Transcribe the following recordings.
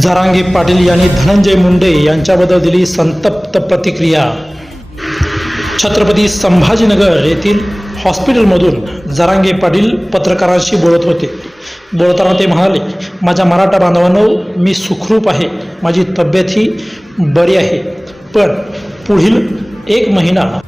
जरांगे पाटील यांनी धनंजय मुंडे यांच्याबद्दल दिली संतप्त प्रतिक्रिया. छत्रपती संभाजीनगर येथील हॉस्पिटलमधून जरांगे पाटील पत्रकारांशी बोलत होते. बोलताना ते म्हणाले माझ्या मराठा बांधवांनो मी सुखरूप आहे. माझी तब्येतही बरी आहे. पण पुढील एक महिना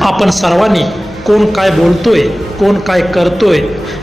आपण सर्वांनी कोण काय बोलतोय कोण काय करतोय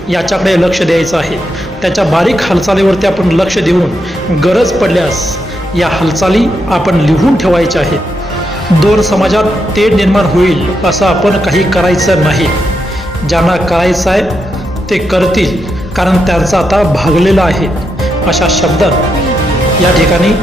याच्याकडे लक्ष द्यायचं आहे. त्याच्या बारीक हालचालीवरती आपण लक्ष देऊन गरज पडल्यास या हालचाली आपण लिहून ठेवायच्या आहेत. दोन समाजात ते निर्माण होईल असं आपण काही करायचं नाही. ज्यांना करायचं आहे ते करतील कारण त्यांचा आता भागलेला आहे. अशा शब्दात या ठिकाणी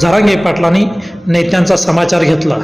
जरांगे पाटलांनी नेत्यांचा समाचार घेतला.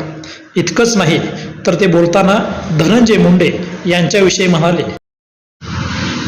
इतकंच नाही तर ते बोलताना धनंजय मुंडे यांच्याविषयी म्हणाले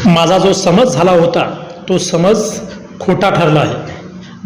माझा जो समज झाला होता तो समज खोटा ठरला आहे.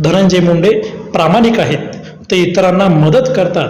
धनंजय मुंडे प्रामाणिक आहेत ते इतरांना मदत करतात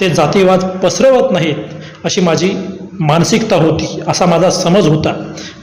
ते जातीवाद पसरवत नाहीत अशी माझी मानसिकता होती असा माझा समज होता.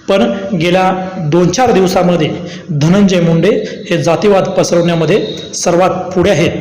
पण गेल्या दोन चार दिवसामध्ये धनंजय मुंडे हे जातीवाद पसरवण्यामध्ये सर्वात पुढे आहेत.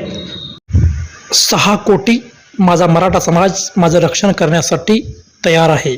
सहा कोटी माझा मराठा समाज माझं रक्षण करण्यासाठी तयार आहे.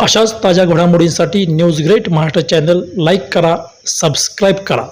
अशाच ताज्या घडामोडींसाठी news great Maharashtra channel like करा सबस्क्राईब करा.